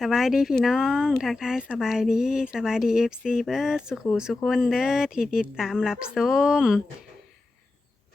สบายดีพี่น้องทักทายสบายดีสบายดีเอฟซีเบิร์ดสุขูสุคนเด้อที่ติดตามรับส้ม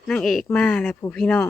นางเอกมาแล้วผู้พี่น้อง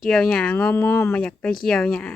เกี่ยวหยางอมอมมาอยากไปเกี่ยวหยา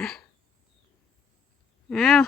อ้าว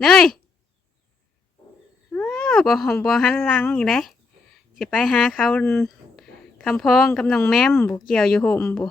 เนยอ้าวบ่หอมบ่หันหลังอีกเด้สิไปหาเขาคำพองกับน้องแม่มบุเกี่ยวอยู่ห่มบุ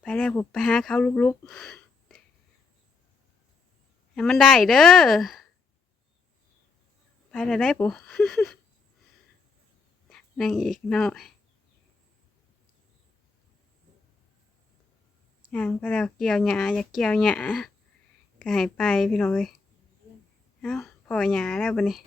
ไปแล้วบุไปหาเขาลุกๆ ให้มันได้เด้อ ไปได้ได้ปุ๊นั่งอีกหน่อยยังไปแล้วเกี่ยวหญ้าอยากเกี่ยวหญ้าก็ให้ไปพี่น้องเอ้ยเอ้าพอหญ้าแล้วบัดนี้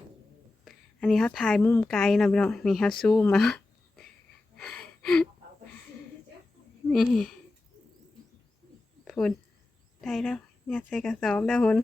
อันนี้เขาถ่ายมุมไกลเนาะพี่น้องนี่เขาซูมมา นี่พุ่นได้แล้วเนี่ยใส่กระสอบแล้วหุ่น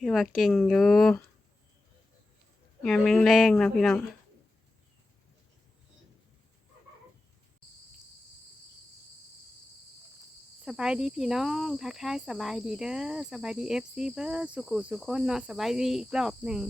คือว่าเก่งอยู่ งานแรงๆนะพี่น้องสบายดีพี่น้องทักทายสบายดีเด้อสบายดีเอฟซีเบอร์สุขุสุขคนเนาะสบายดีอีกรอบหนึ่ง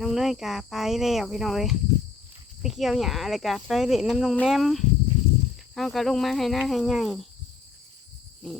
น้องเนยกาไปแล้วพี่น้องเอ้ยไปเกี่ยวหญ้าอะไรกาไปเล่นน้ำน้องแม่มเอากระลงมาให้หน้าให้ใหญ่นี่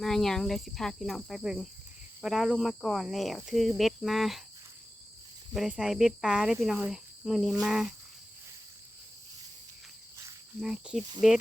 มาหยังเดี๋ยวสิพาพี่น้องไปเบิ่ง พอดาวลงมาก่อนแล้วถือเบ็ดมาบริใส่เบ็ดปลาได้พี่น้องเลยมือนี้มา มาคิดเบ็ด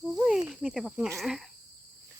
โอ้ยมีแต่บักหยา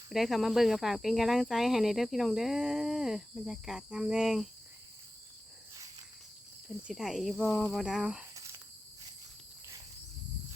บได้เข้ามาเบิ่งกับฝากเป็นกำลังใจให้ในเด้อพี่น้องเด้อบรรยากาศงามแรงเป็นสิไถบ่บ่ดาว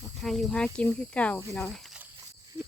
บักหาอยู่ห้ากินคือเก่าพี่น้องเอ้ย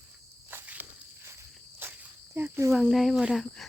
จักอยู่วังได้บ่ดาวค่ะ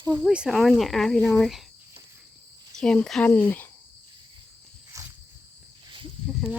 โอ้ยสะออนเนี่ยอาพี่น้องเอ้ยเข้มคันอะไร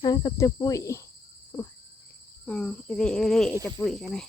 อันกับจะปุ๋ยอืมเอเร่เอเรจะปุ๋ยกันเลย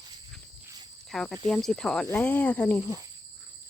เขากระเตรียมสิถอดแล้วเท่านี้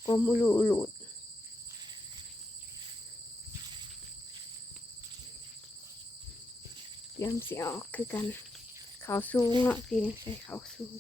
กลมอุลูอุลูด เต รียมเสียออกคือกัน เขาสูงเนาะพี่นี่ใส่เขาสูง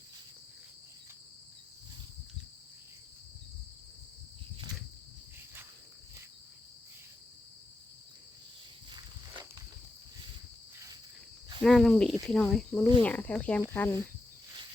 หน้าต้องบีพี่น้อยมาดูหยาแถวแคมคัน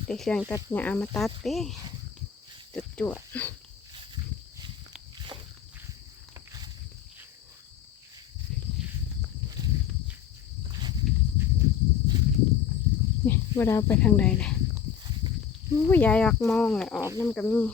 เด็กเครื่องตัดหยามาตัดเด้จุดจวดนี่ ว่าเราไปทางใดเลยอู้ยายอยากมองเลยออกน้ำกับนี่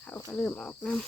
เขาก็เริ่มออกน้ำ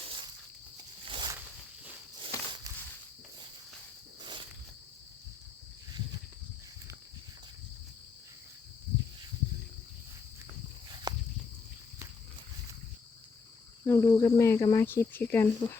น้องดูกับแม่ก็มาคิดคือกันพวก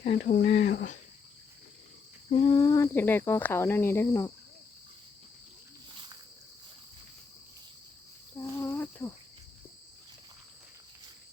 กลางทงหน้าวกอ้าวอยากได้ก็เขานั่นนี่ได้อเนาะป๊าดโถ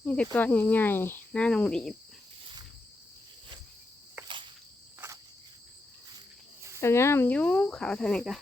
นี่ แต่ก้อนใหญ่ๆหน้านงดีบแต่งามอยู่เขาเท่านี้ก็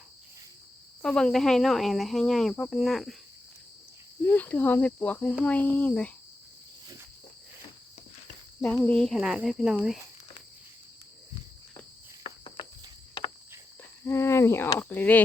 ก็เบิ่งได้ให้น่อยนะให้ใหญ่เพราะเป็นนั่นคือหอมให้ปวกให้ห้อยเลยดังดีขนาดได้พี่น้องเลยอ่านี่ออกเลยเด้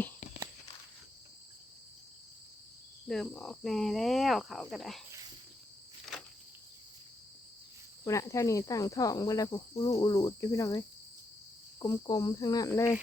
เริ่มออกแน่แล้วเขาก็ไดุ้ณอะเท่านี้ตั้งท้องเมื่อไรผมอุลูอุลูดอยู่พี่น้องเลยกลมๆทั้งนั้นเลย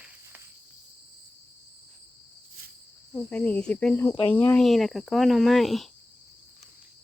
ลงไปนี่สิเป็นหุบใบใหญ่แล้วก็ก้อนเอาไม้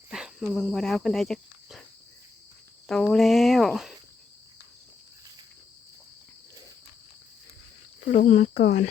ไปมาเบิ่งบ่ดาวคนใดจะโตแล้วลงมาก่อน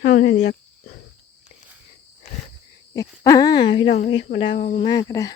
เฮาเนี่ยอยากอยากป้าพี่น้องเอ้ยมาดาวมากก็ได้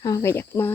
เฮาก็อยากมา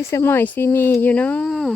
ซิสมอยซีมีอยู่เนาะ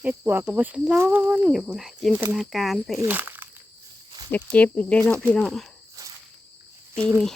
เฮ็ดปัวกับบสร้อนอยู่นะจินตนาการไปเองอยากเก็บอีกได้เนาะพี่น้องปีนี้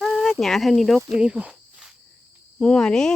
อ้าหยาเท่านี้ดกอยู่ดิพวงัวเด้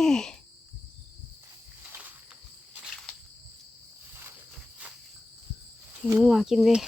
งัวกินเลย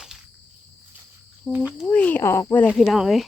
โอ้ยออกไปเลยพี่น้องเอ้ย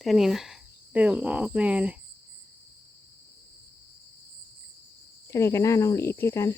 เท่านี้นะ เริ่มออกแน่เลยเท่านี้ก็หน้าน้องหลีคือกัน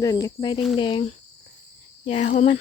เดินจากใบแดงๆ ยาหัวมัน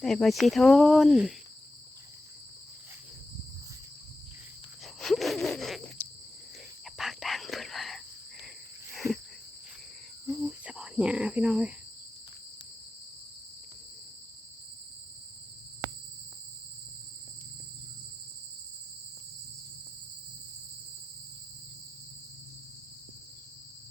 ได้บอชิทน อย่าปากดังเพื่อนว่า โอ้ยสะอ่อน หยาพี่น้องเลย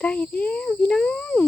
ได้แล้วพี่น้อง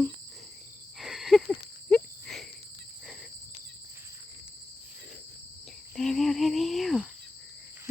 ได้แล้วได้แล้ว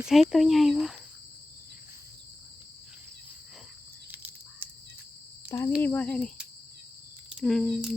ไปใช้ตัวใหญ่ปะปลามีบ่ได้นี่อืม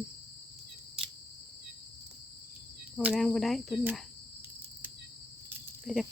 โบแรงบ่ได้เพิ่นว่าไปจาก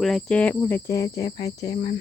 องเพิ่นค่ะได้หลาแล้วบ่อืมว่าซั่นเดี๋ยวลองดูกับลองดูกับแม่ผู้ผู้ละแจ้แจแจภายแจมัน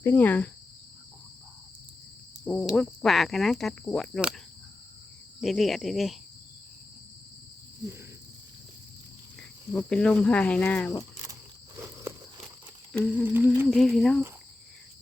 เป็นหยังโอ้ยกว่ากันนะ กัดกวดโลดเดือดเดือดเด้บอกเป็นลมพาให้หน้าบอกอืมเด้พี่น้อง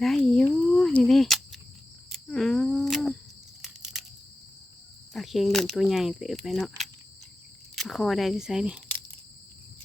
ได้อยู่นี่เด้ปลาเค็งเดือตัวใหญ่เติบไปเนาะปลาคอได้ที่ไซนี่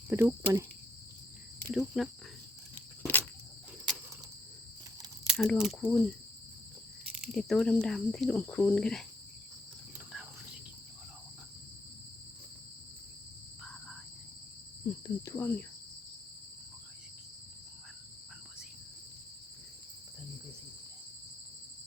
ปลาดุกปะนี่ ลาดุกเนาะเอาดวงคูณเด็กโตดำๆที่ดวงคูณก็ได้ตุ้มท่วมอยู่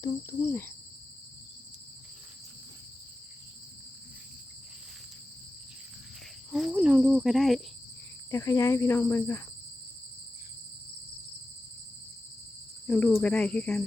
ตุ้มตุ้มเนี่ยโอ้น้องดูก็ได้ เดี๋ยวขยายพี่น้องเบิ่งก่อน น้องดูก็ได้คือกัน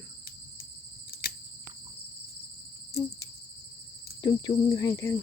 จุ้มๆอยู่ให้เทิง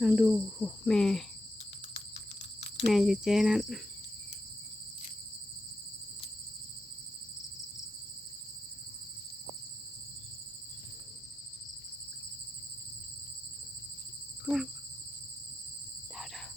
ลองดูโอ้แม่ แม่อยู่เจ้นั้นอืมเดี๋ยวเดี๋ยว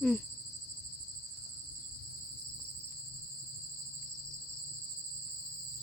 อืม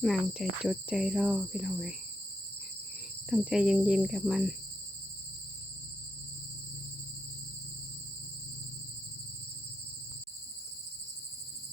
นางใจจดใจรอพี่น้องเลยต้องใจเย็นๆกับมัน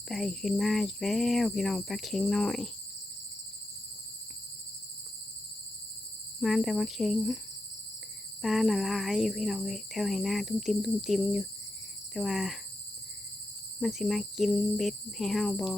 ไต่ขึ้นมาอีกแล้วพี่น้องปลาเค็งหน่อย มันแต่ว่าเค็งปลาหนาลายอยู่พี่น้องเลยแถวไหหน้าตุ้มติมตุ้มติมอยู่ แต่ว่า มันสิมากินเบ็ดให้เฮาบอ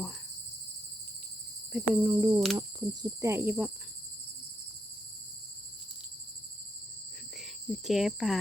ไปเบิ่งลองดูเนาะคุณคิดได้ยี่บ่อยู่แจ้ปลา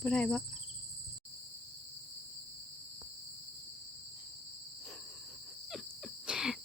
บ่ได้บ่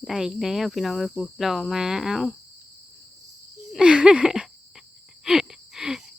ได้อีกแล้วพี่น้องเอ้ยผูรอมาเอ้า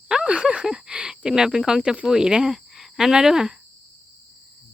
เอ้า นั้นเป็นของจะปุ๋ยนะหันมาดูค่ะ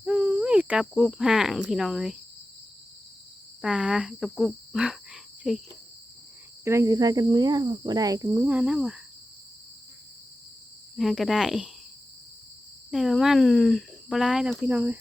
อุ้ยกับกรุบห่างพี่น้องเอ้ยปลากับกรุบใช่กำลังสิพากันเมื่อบ่ได้กันเมื่อนะวะนะก็ได้ได้ประมาณบ่ได้ดอกพี่น้องเอ้ย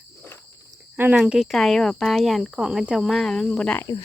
อันนั้นไกลๆว่าปลาหย่านกล่องกันเจ้ามาแล้วมันบ่ได้อยู่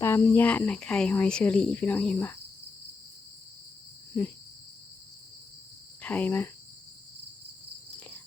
ปลามันยานนะไข่หอยเชอรี่พี่น้องเห็นปะ ไข่มา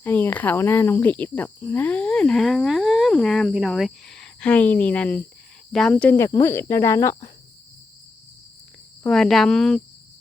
อันนี้ก็เขาหน้าน้องหลีดดอกงามหางามงามพี่น้องเอ้ยให้นี่นั่นดำจนจากมืดแล้วดาเนาะเพราะว่าด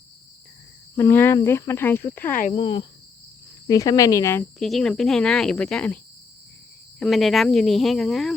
ำมันงามเด้ มันให้สุดท้ายมูนี่ข้าแม่นี่นะที่จริงมันเป็นให้หน้าอีกบ่จ้ะนี่ถ้ามันได้ดำอยู่นี่ให้ก็งาม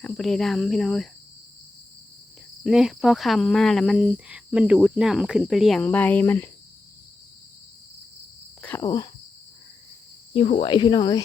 ทำบ่ได้ดำพี่น้องเอ้ยเนี่ยพอคำมาแล้วมันมันดูดน้ำขึ้นไปเลี้ยงใบมัน เขา อยู่หวยพี่น้องเอ้ย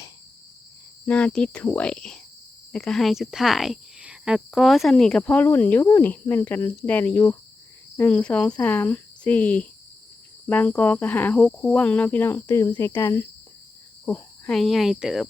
หน้าติดหวย แล้วก็ให้สุดท้ายอะก็สำนีกับพ่อรุ่นอยู่นี่มันกันได้อยู่หนึ่งสองสามสี่บางกอก็หาหกควงเนาะพี่น้องตื่มใส่กันโอ้ให้ใหญ่เติบ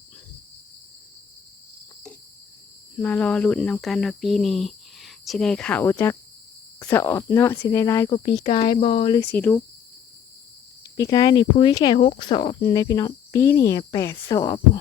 มารอรุ่นนำกันว่าปีนี้สิได้เขาจากสอบเนาะสิได้ไล่ก็ปีกายบอหรือสิรูป ปีกายนี่พุ้ยแค่หกสอบในพี่น้องปีนี่แปดสอบโอ้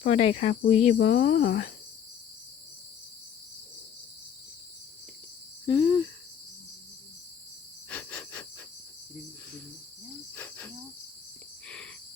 พอได้ค่ะพุ้ยบ่อืม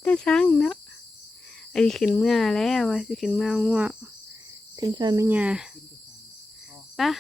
ได้สร้างเนาะไอ้ขึ้นเมื่อแล้วว่าสิขึ้นเมื่อเอางัวขึ้นซอยแม่ยาปะ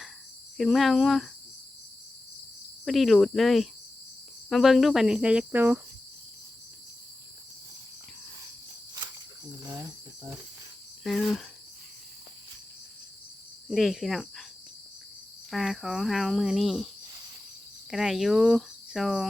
ขึ้นเมื่อเอางั วพอดีหลุดเลย มาเบิ่งดูบัดนี้ได้ยักโตนี่นะจะไปเอาเด็กพี่น้องปลาของเฮามือนี่ก็ได้อยู่สอง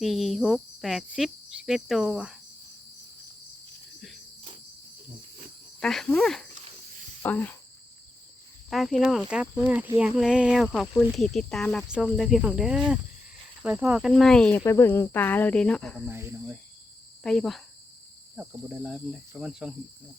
สี่หกแปดสิบสิบเอ็ดโตวะไปะเมื่อก่อน ป้าพี่น้องกลับเมื่อเที่ยงแล้วขอบคุณที่ติดตามรับชมเด้อพี่น้องเด้อไว้พอกันใหม่อยากไปเบิ่งปลาเราเด้เนาะเอากันใหม่พี่น้องเอ้ยไปอยู่ปะเจ้ากับบุได้ไลฟ์มันได้ประมาณสองหีบเนาะ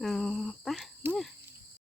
เอาปะเมื่อ